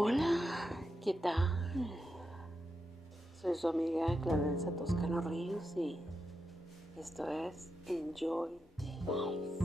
Hola, ¿qué tal? Soy su amiga Clarence Toscano Ríos y esto es Enjoy the Life.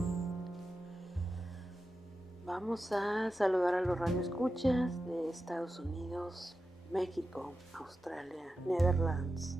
Vamos a saludar a los radioescuchas de Estados Unidos, México, Australia, Netherlands,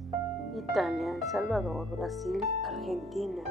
Italia, El Salvador, Brasil, Argentina,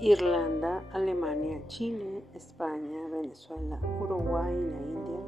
Irlanda, Alemania, Chile, España, Venezuela, Uruguay y la India,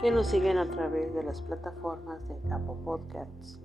que nos siguen a través de las plataformas de Apple Podcasts,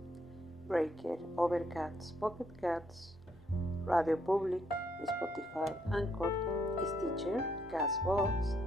Breaker, Overcast, Pocket Cats, Radio Public, Spotify, Anchor, Stitcher, Castbox,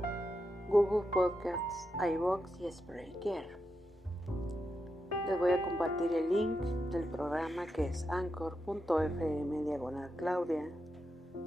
Google Podcasts, iBox y Spreaker. Les voy a compartir el link del programa que es anchor.fm diagonal Claudia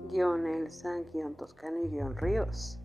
guion Elsa, guion Toscano y guion Ríos.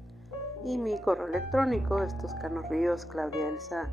Y mi correo electrónico es toscanoríos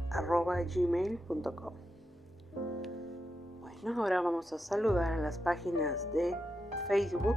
arroba gmail.com. Bueno, ahora vamos a saludar a las páginas de Facebook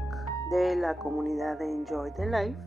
de la comunidad de Enjoy the Life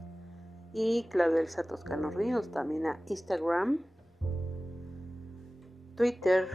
y Claudia Elsa Toscano Ríos, también a Instagram, Twitter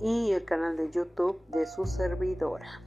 y el canal de YouTube de su servidora.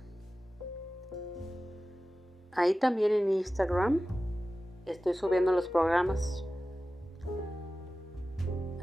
Ahí también en Instagram estoy subiendo los programas.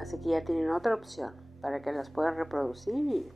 Así que ya tienen otra opción para que las puedan reproducir y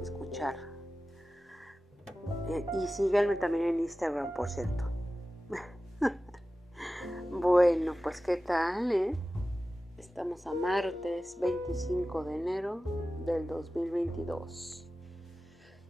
escuchar. Eh, y síganme también en Instagram, por cierto. bueno, pues qué tal, eh? Estamos a martes 25 de enero del 2022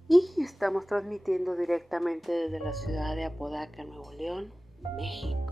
y estamos transmitiendo directamente desde la ciudad de Apodaca, Nuevo León, México.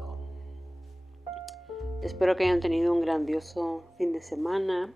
Espero que hayan tenido un grandioso fin de semana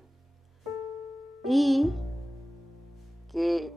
y que,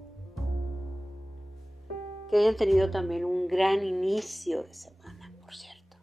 hayan tenido también un gran inicio de semana, por cierto.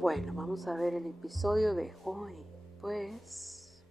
Bueno, vamos a ver el episodio de hoy. Pues,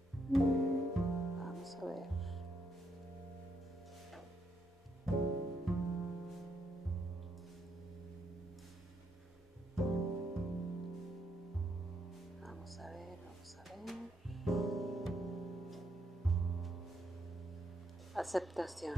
aceptación.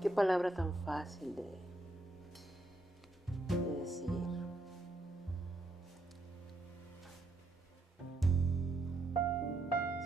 Qué palabra tan fácil de, decir.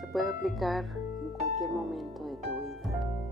Se puede aplicar en cualquier momento de tu vida,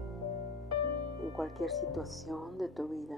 en cualquier situación de tu vida.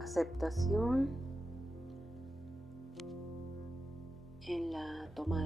Aceptación en la toma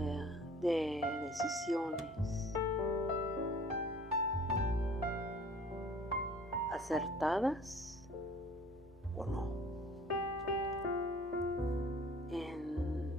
de, decisiones acertadas o no. En,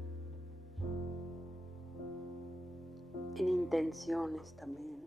en intenciones también.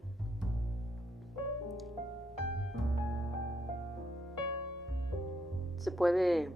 Se puede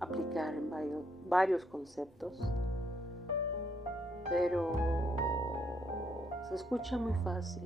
aplicar en varios, varios conceptos pero se escucha muy fácil,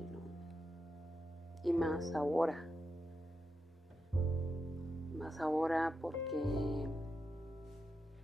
Y más ahora. Más ahora porque,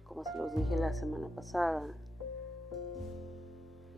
como se los dije la semana pasada,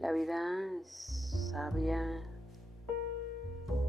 la vida es sabia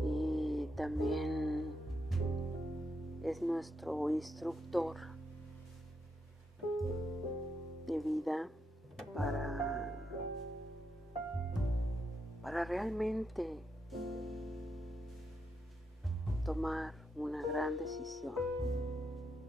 y también es nuestro instructor de vida para para realmente tomar una gran decisión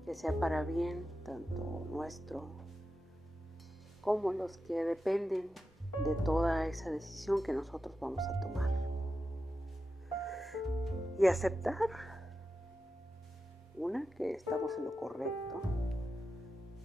que sea para bien tanto nuestro como los que dependen de toda esa decisión que nosotros vamos a tomar. Y aceptar, una, que estamos en lo correcto,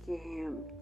que,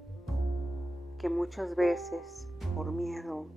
que muchas veces por miedo,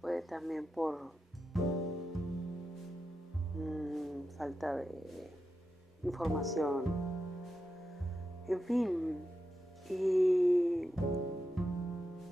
puede también por mm, falta de información, en fin, y,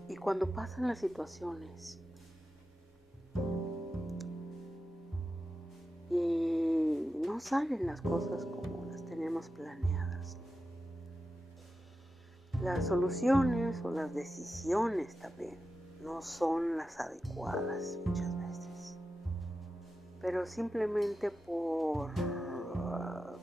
y cuando pasan las situaciones y no salen las cosas como las tenemos planeadas. Las soluciones o las decisiones también no son las adecuadas muchas veces. Pero simplemente por,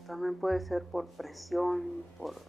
también puede ser por presión, por,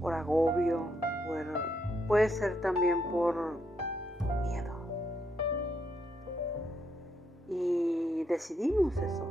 por agobio, puede ser también por miedo. Y decidimos eso.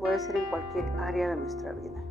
Puede ser en cualquier área de nuestra vida.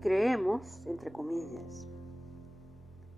Creemos, entre comillas,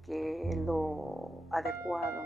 que es lo adecuado,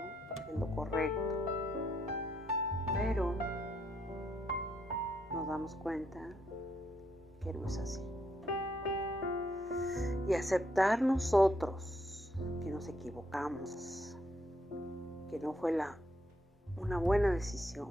es lo correcto. Pero nos damos cuenta que no es así. Y aceptar nosotros que nos equivocamos, que no fue una buena decisión,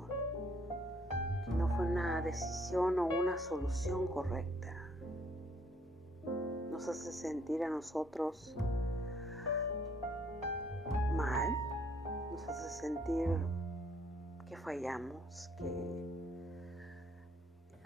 que no fue una decisión o una solución correcta, nos hace sentir a nosotros mal, nos hace sentir que fallamos, que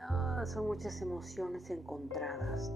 ah, son muchas emociones encontradas,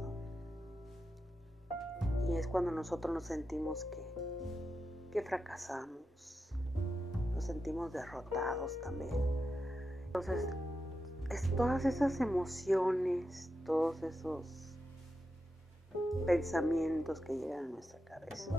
Y es cuando nosotros nos sentimos que, que fracasamos, nos sentimos derrotados también. Entonces, es todas esas emociones, todos esos pensamientos que llegan a nuestra cabeza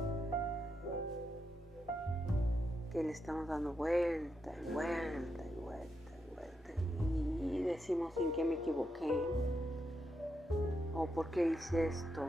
que le estamos dando vuelta y vuelta y vuelta y vuelta y decimos en qué me equivoqué o por qué hice esto.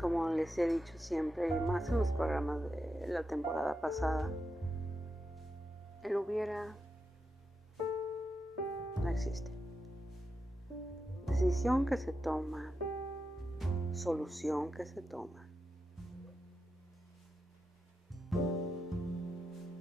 Como les he dicho siempre, más en los programas de la temporada pasada, el hubiera no existe. Decisión que se toma, solución que se toma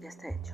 está hecho.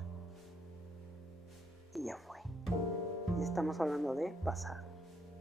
Y ya fue. Y estamos hablando de pasado.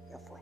Ya fue.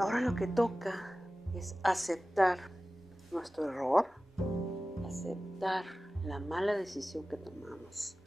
Ahora lo que toca es aceptar nuestro error, aceptar la mala decisión que tomamos,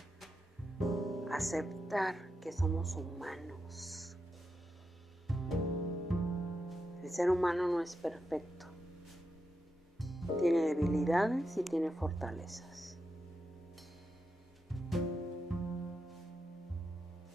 aceptar que somos humanos. Ser humano no es perfecto. Tiene debilidades y tiene fortalezas.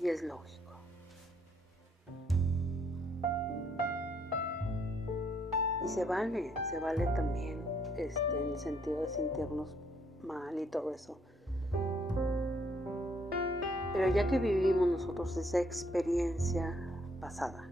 es lógico. Y se vale, se vale también este, el sentido de sentirnos mal y todo eso. Pero ya que vivimos nosotros esa experiencia pasada,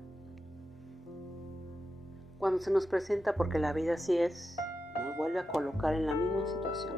cuando se nos presenta, porque la vida así es, nos vuelve a colocar en la misma situación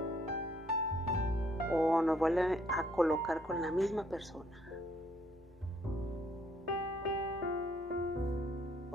o nos vuelve a colocar con la misma persona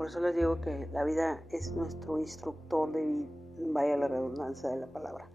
Por eso les digo que la vida es nuestro instructor de vida, vaya la redundancia de la palabra,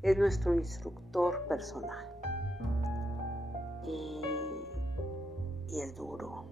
es nuestro instructor personal. Y, y es duro.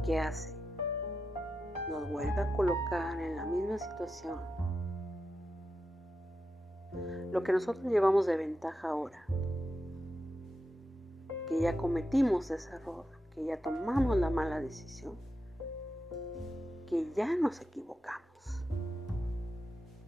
¿Y qué hace? Nos vuelve a colocar en la misma situación. Lo que nosotros llevamos de ventaja ahora, que ya cometimos ese error, que ya tomamos la mala decisión, que ya nos equivocamos.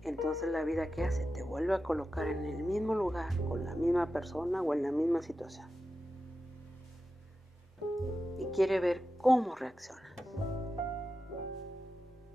Entonces la vida que hace te vuelve a colocar en el mismo lugar, con la misma persona o en la misma situación. Y quiere ver cómo reaccionas.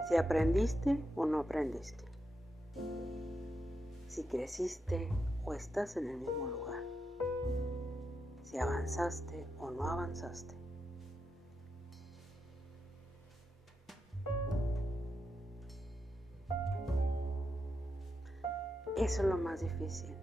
Si aprendiste o no aprendiste. Si creciste o estás en el mismo lugar. Si avanzaste o no avanzaste. Eso es lo más difícil.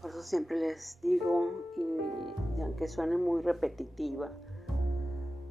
Por eso siempre les digo, y, aunque suene muy repetitiva,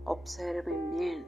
observen bien,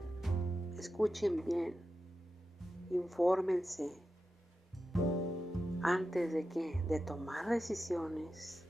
escuchen bien, infórmense antes de que de tomar decisiones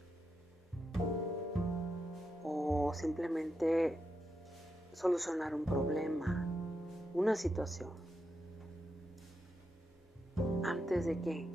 o simplemente solucionar un problema, una situación. Antes de que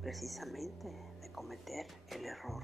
precisamente de cometer el error.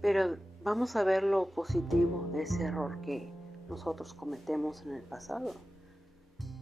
Pero vamos a ver lo positivo de ese error que nosotros cometemos en el pasado.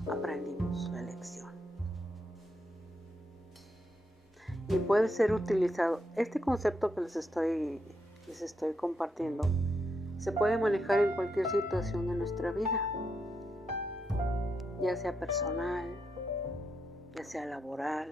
Aprendimos la lección. Y puede ser utilizado. Este concepto que les estoy, les estoy compartiendo se puede manejar en cualquier situación de nuestra vida, ya sea personal, ya sea laboral,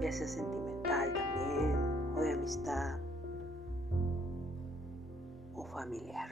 ya sea sentimental también, o de amistad, familiar.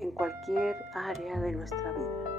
En cualquier área de nuestra vida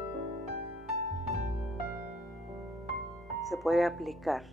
se puede aplicar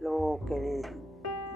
lo que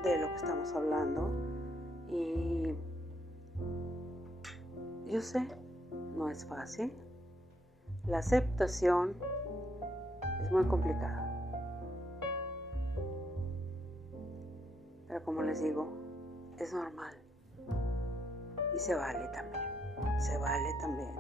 de lo que estamos hablando y yo sé, no es fácil. La aceptación es muy complicada. Pero como les digo, es normal. Y se vale también. Se vale también.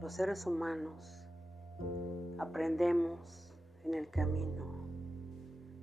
Los seres humanos aprendemos en el camino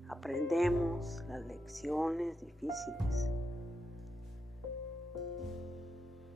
aprendemos las lecciones difíciles.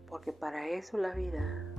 Porque para eso la vida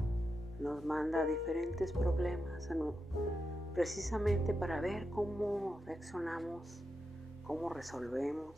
nos manda diferentes problemas, precisamente para ver cómo reaccionamos, cómo resolvemos.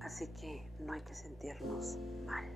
Así que no hay que sentirnos mal,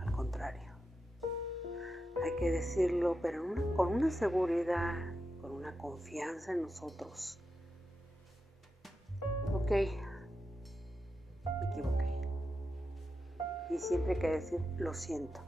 al contrario hay que decirlo, pero con una seguridad, con una confianza en nosotros. Ok, me equivoqué. Y siempre hay que decir, lo siento.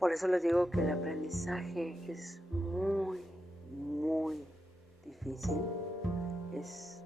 Por eso les digo que el aprendizaje es muy, muy difícil, es,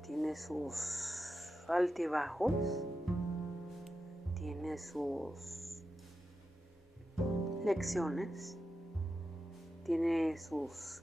tiene sus altibajos, tiene sus lecciones, tiene sus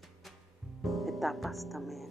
etapas también.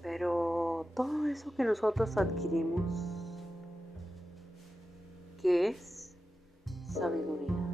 Pero todo eso que nosotros adquirimos, que es sabiduría.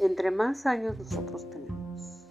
Entre más años nosotros tenemos,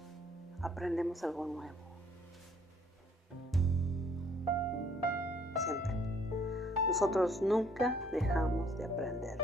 aprendemos algo nuevo. Siempre. Nosotros nunca dejamos de aprender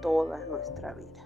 toda nuestra vida.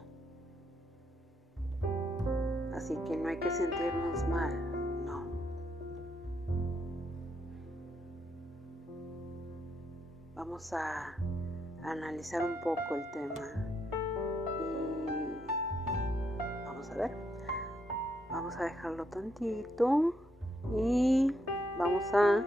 Así que no hay que sentirnos mal, no. Vamos a analizar un poco el tema vamos a ver. Vamos a dejarlo tantito y vamos a,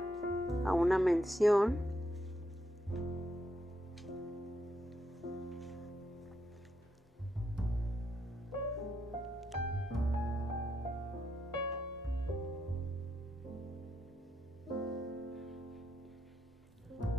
a una mención.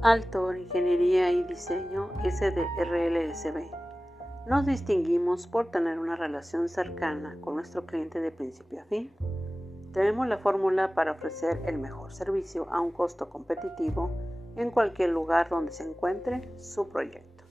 Alto, Ingeniería y Diseño SDRLSB. Nos distinguimos por tener una relación cercana con nuestro cliente de principio a fin. Tenemos la fórmula para ofrecer el mejor servicio a un costo competitivo en cualquier lugar donde se encuentre su proyecto.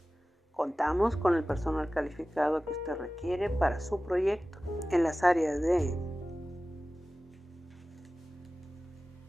Contamos con el personal calificado que usted requiere para su proyecto en las áreas de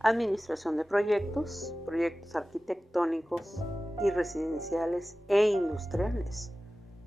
administración de proyectos, proyectos arquitectónicos y residenciales e industriales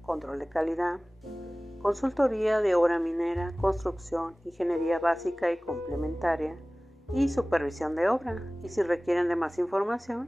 control de calidad, consultoría de obra minera, construcción, ingeniería básica y complementaria y supervisión de obra. Y si requieren de más información,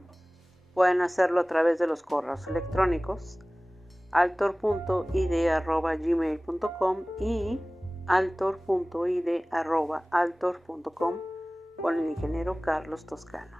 pueden hacerlo a través de los correos electrónicos altor.id.gmail.com y altor.id.altor.com con el ingeniero Carlos Toscano.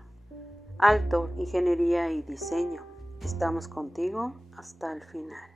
Altor, Ingeniería y Diseño. Estamos contigo hasta el final.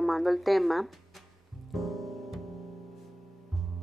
Retomando el tema,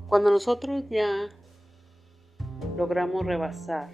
cuando nosotros ya logramos rebasar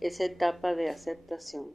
esa etapa de aceptación,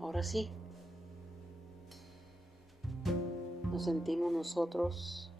ahora sí, nos sentimos nosotros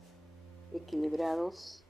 equilibrados,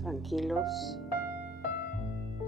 tranquilos,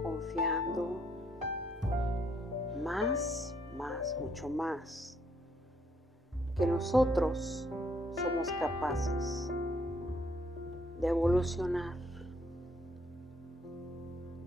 confiando más, más, mucho más que nosotros somos capaces de evolucionar,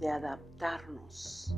de adaptarnos,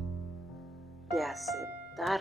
de aceptar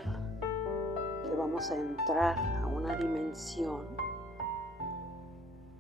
que vamos a entrar a una dimensión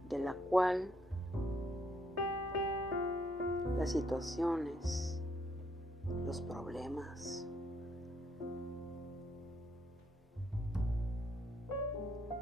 de la cual las situaciones, los problemas,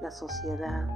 la sociedad,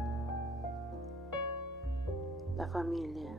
la familia,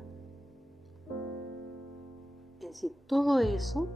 en sí todo eso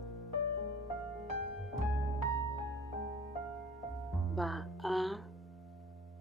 va a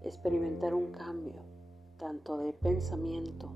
experimentar un cambio, tanto de pensamiento,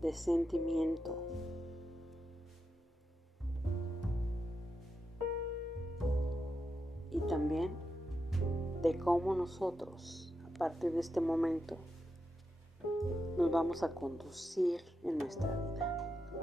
de sentimiento, cómo nosotros, a partir de este momento, nos vamos a conducir en nuestra vida.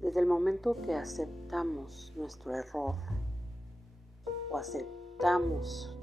Desde el momento que aceptamos nuestro error o aceptamos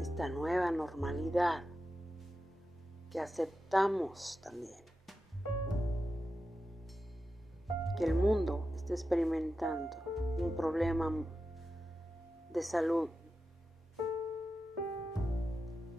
esta nueva normalidad, que aceptamos también que el mundo está experimentando un problema de salud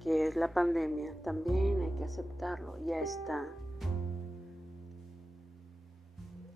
que es la pandemia, también hay que aceptarlo, ya está.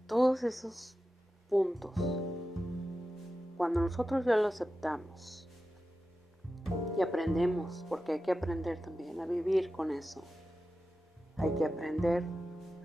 Todos esos puntos, cuando nosotros ya lo aceptamos y aprendemos, porque hay que aprender también a vivir con eso, hay que aprender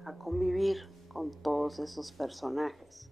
a convivir con todos esos personajes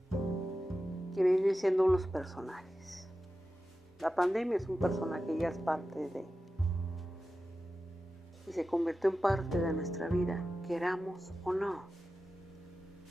que vienen siendo unos personajes. La pandemia es un personaje ya es parte de y se convirtió en parte de nuestra vida, queramos o no.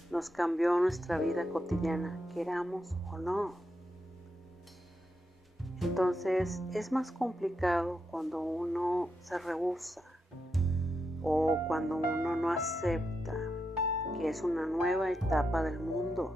Nos cambió nuestra vida cotidiana, queramos o no. Entonces es más complicado cuando uno se rehúsa o cuando uno no acepta que es una nueva etapa del mundo,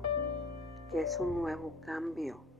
que es un nuevo cambio que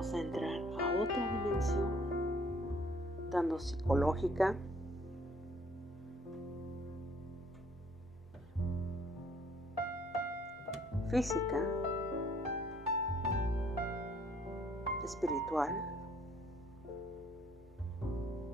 a entrar a otra dimensión, tanto psicológica, física, espiritual.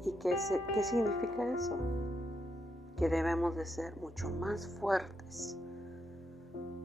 ¿Y qué, qué significa eso? que debemos de ser mucho más fuertes,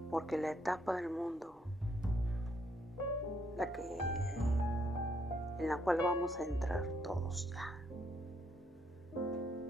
porque la etapa del mundo, la que en la cual vamos a entrar todos ya,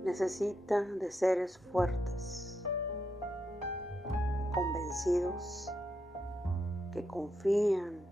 necesita de seres fuertes, convencidos, que confían,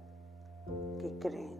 que creen,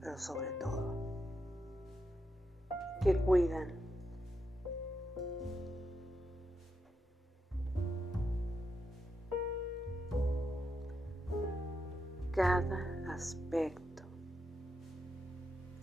pero sobre todo que cuidan. Cada aspecto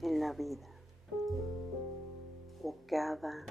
en la vida o cada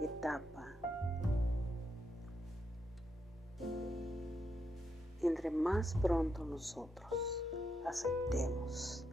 etapa. Entre más pronto nosotros aceptemos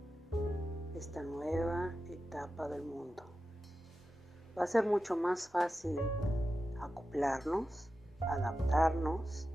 esta nueva etapa del mundo. Va a ser mucho más fácil acoplarnos, adaptarnos.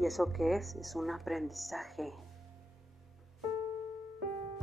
¿Y eso qué es? Es un aprendizaje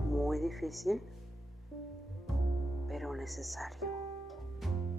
muy difícil, pero necesario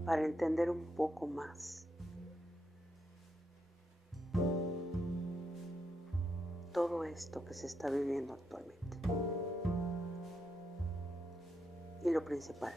para entender un poco más todo esto que se está viviendo actualmente y lo principal,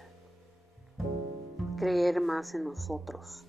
creer más en nosotros,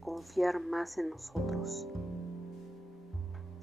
confiar más en nosotros.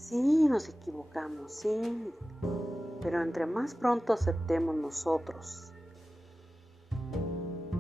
Sí, nos equivocamos, sí, pero entre más pronto aceptemos nosotros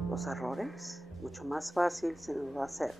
los errores, mucho más fácil se nos va a hacer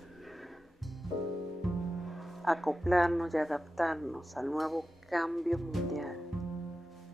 acoplarnos y adaptarnos al nuevo cambio mundial,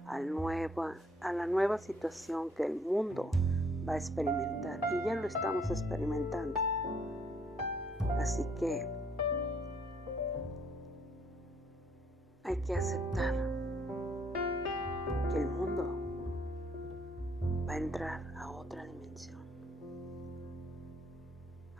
al nueva, a la nueva situación que el mundo va a experimentar y ya lo estamos experimentando. Así que hay que aceptar que el mundo va a entrar a otra dimensión,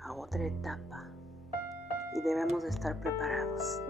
a otra etapa y debemos de estar preparados.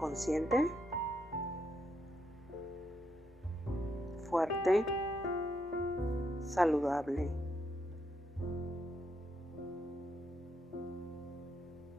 Consciente, fuerte, saludable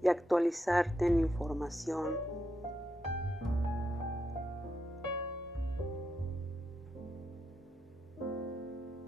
y actualizarte en información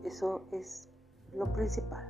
Eso es lo principal.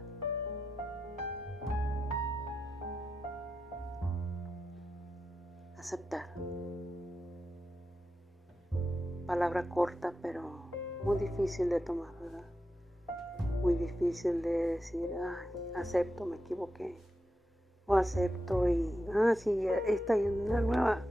Aceptar. Palabra corta, pero muy difícil de tomar, ¿verdad? Muy difícil de decir, acepto, me equivoqué. O acepto y, ah, sí, esta es la nueva,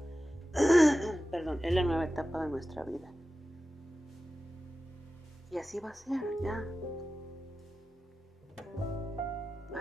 perdón, es la nueva etapa de nuestra vida. Y así va a ser, ya.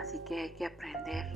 Así que hay que aprender.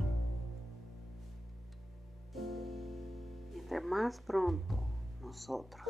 Entre más pronto nosotros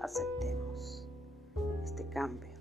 aceptemos este cambio,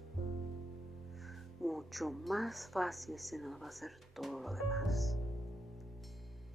mucho más fácil se nos va a hacer todo lo demás.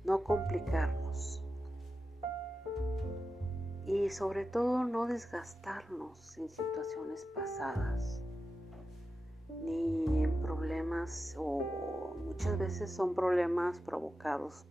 No complicarnos. Y sobre todo no desgastarnos en situaciones pasadas ni en problemas o muchas veces son problemas provocados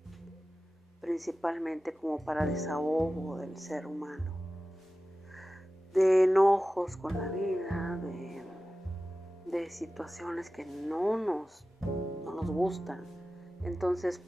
principalmente como para desahogo del ser humano, de enojos con la vida, de, situaciones que no nos, no nos gustan. Entonces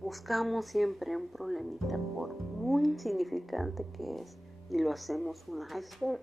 buscamos siempre un problemita por muy insignificante que es y lo hacemos un iceberg.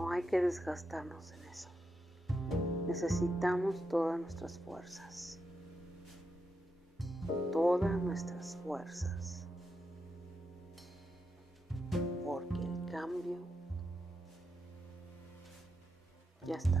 No hay que desgastarnos en eso. Necesitamos todas nuestras fuerzas. Todas nuestras fuerzas. Porque el cambio ya está.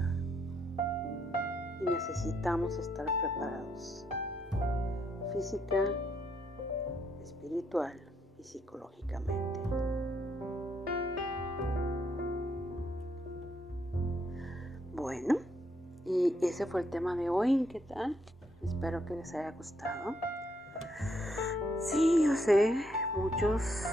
Y necesitamos estar preparados. Física, espiritual y psicológicamente. Bueno, y ese fue el tema de hoy. ¿Qué tal? Espero que les haya gustado. Sí, yo sé, muchos,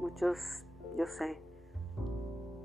muchos, yo sé.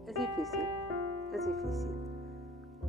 Es difícil, es difícil.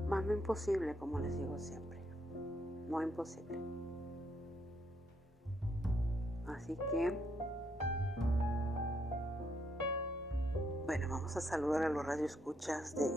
Más no imposible, como les digo siempre. No imposible. Así que Bueno, vamos a saludar a los radioescuchas de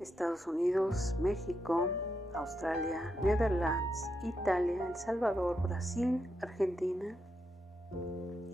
Estados Unidos, México, Australia, Netherlands, Italia, El Salvador, Brasil, Argentina,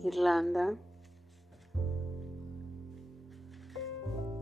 Irlanda,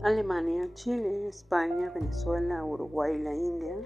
Alemania, Chile, España, Venezuela, Uruguay y la India,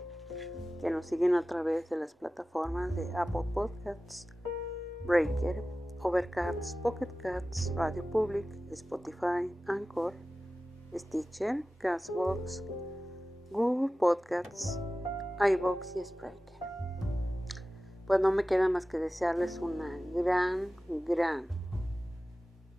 que nos siguen a través de las plataformas de Apple Podcasts, Breaker, Overcast, Pocket Cats, Radio Public, Spotify, Anchor, Stitcher, Castbox, Google Podcasts, iBox y Spreaker. Pues no me queda más que desearles una gran, gran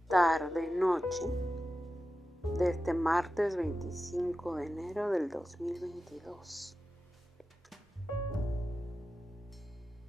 tarde, noche de este martes 25 de enero del 2022.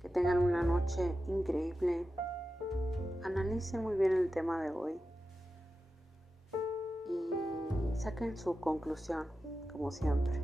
Que tengan una noche increíble analicen muy bien el tema de hoy y saquen su conclusión, como siempre.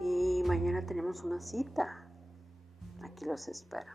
Y mañana tenemos una cita. Aquí los espero.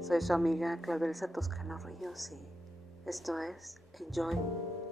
Soy su amiga Clavelsa Toscano Ríos y esto es Enjoy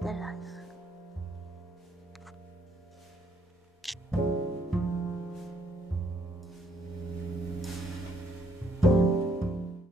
the Life.